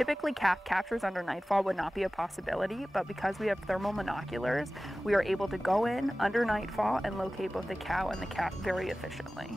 Typically calf captures under nightfall would not be a possibility, but because we have thermal monoculars, we are able to go in under nightfall and locate both the cow and the calf very efficiently.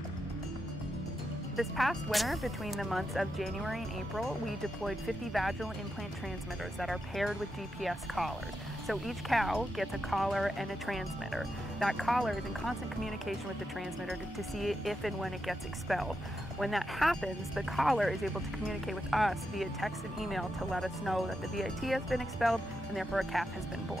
This past winter, between the months of January and April, we deployed 50 vaginal implant transmitters that are paired with GPS collars. So each cow gets a collar and a transmitter. That collar is in constant communication with the transmitter to, to, see if and when it gets expelled. When that happens, the collar is able to communicate with us via text and email to let us know that the VIT has been expelled and therefore a calf has been born.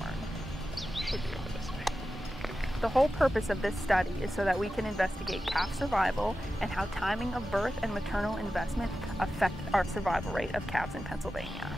The whole purpose of this study is so that we can investigate calf survival and how timing of birth and maternal investment affect our survival rate of calves in Pennsylvania.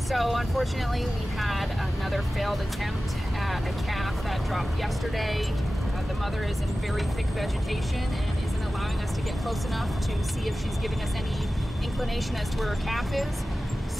So unfortunately we had another failed attempt at a calf that dropped yesterday. Uh, the mother is in very thick vegetation and isn't allowing us to get close enough to see if she's giving us any inclination as to where her calf is.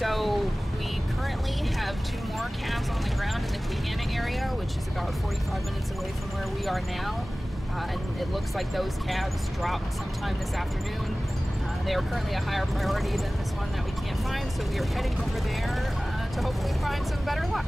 So we currently have two more calves on the ground in the Quehanna area, which is about 45 minutes away from where we are now. Uh, and it looks like those calves dropped sometime this afternoon. Uh, they are currently a higher priority than this one that we can't find, so we are heading over there uh, to hopefully find some better luck.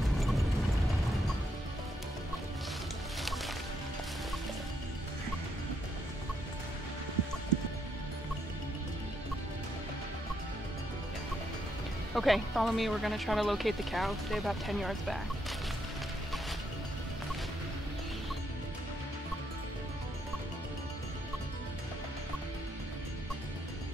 Okay, follow me. We're gonna try to locate the cow. Stay about 10 yards back.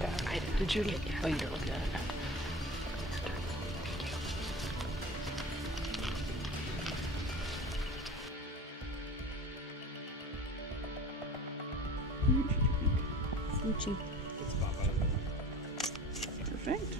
Yeah, I did. Did you look? Oh, you didn't look at it. Smoochie. Perfect.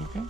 Okay.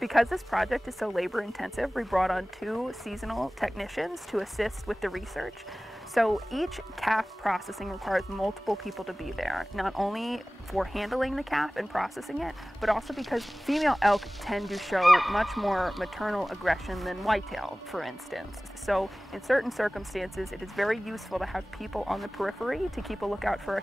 Because this project is so labor intensive, we brought on two seasonal technicians to assist with the research. So each calf processing requires multiple people to be there, not only for handling the calf and processing it, but also because female elk tend to show much more maternal aggression than whitetail, for instance. So in certain circumstances, it is very useful to have people on the periphery to keep a lookout for a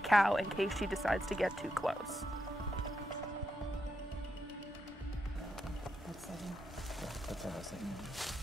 cow in case she decides to get too close. That's what I was thinking.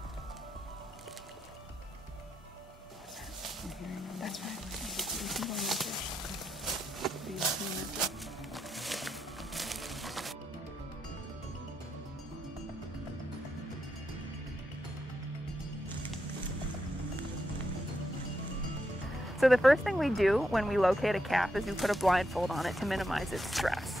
So the first thing we do when we locate a calf is we put a blindfold on it to minimize its stress.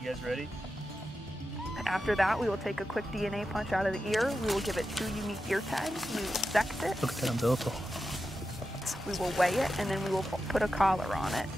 You guys ready? After that, we will take a quick DNA punch out of the ear. We will give it two unique ear tags. We will sex it. Look at that umbilical. We will weigh it, and then we will put a collar on it.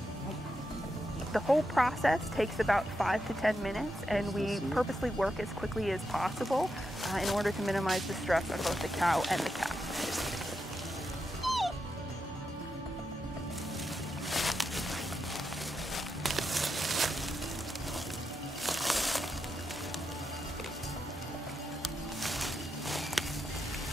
The whole process takes about five to 10 minutes, and we purposely work as quickly as possible uh, in order to minimize the stress on both the cow and the calf.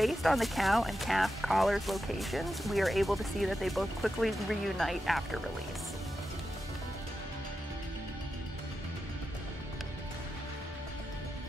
Based on the cow and calf collars locations, we are able to see that they both quickly reunite after release.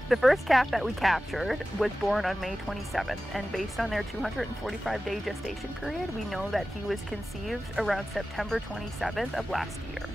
The first calf that we captured was born on May 27th, and based on their 245 day gestation period, we know that he was conceived around September 27th of last year.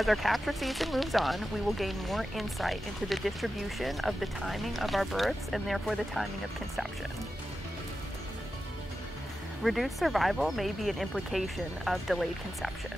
As our capture season moves on, we will gain more insight into the distribution of the timing of our births and therefore the timing of conception. Reduced survival may be an implication of delayed conception.